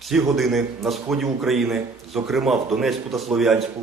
В ці години на сході України, зокрема в Донецьку та Слов'янську,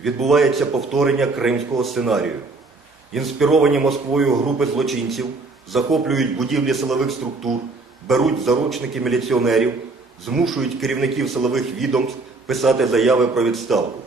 відбувається повторення кримського сценарію. Інспіровані Москвою групи злочинців захоплюють будівлі силових структур, беруть заручники міліціонерів, змушують керівників силових відомств писати заяви про відставку.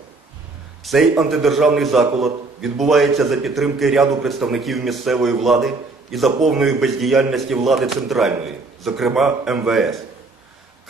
Цей антидержавний заколот відбувається за підтримки ряду представників місцевої влади і за повної бездіяльності влади центральної, зокрема МВС.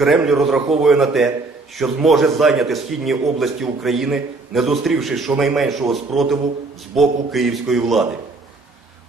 Кремль розраховує на те, що зможе зайняти східні області України, не зустрівши щонайменшого спротиву з боку київської влади.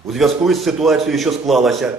У зв'язку із ситуацією, що склалася,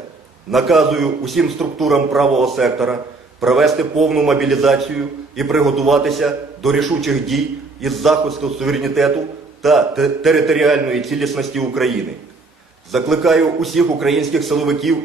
наказую усім структурам правого сектора провести повну мобілізацію і приготуватися до рішучих дій із захисту суверенітету та територіальної цілісності України. Закликаю усіх українських силовиків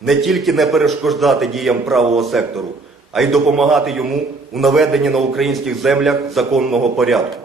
не тільки не перешкоджати діям правого сектору, а й допомагати йому у наведенні на українських землях законного порядку.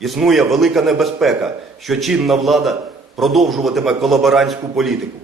Існує велика небезпека, що чинна влада продовжуватиме колаборантську політику.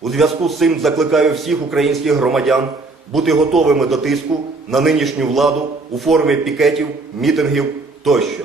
У зв'язку з цим закликаю всіх українських громадян бути готовими до тиску на нинішню владу у формі пікетів, мітингів тощо.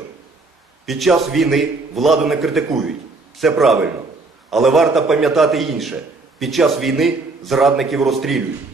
Під час війни владу не критикують, це правильно. Але варто пам'ятати інше: під час війни зрадників розстрілюють.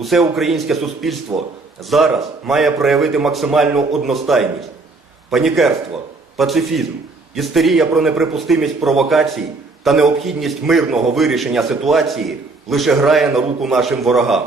Усе українське суспільство зараз має проявити максимальну одностайність. Панікерство, пацифізм, істерія про неприпустимість провокацій та необхідність мирного вирішення ситуації лише грає на руку нашим ворогам.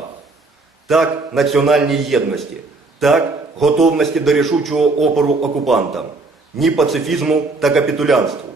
Так, національній єдності, так, готовності до рішучого опору окупантам, ні пацифізму та капітулянству.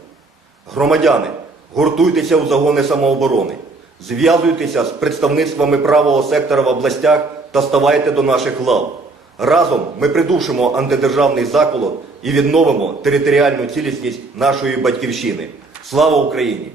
Громадяни, гуртуйтеся у загони самооборони, зв'язуйтеся з представництвами правого сектора в областях та ставайте до наших лав. Разом ми придушимо антидержавний заколот і відновимо територіальну цілісність нашої батьківщини. Слава Україні!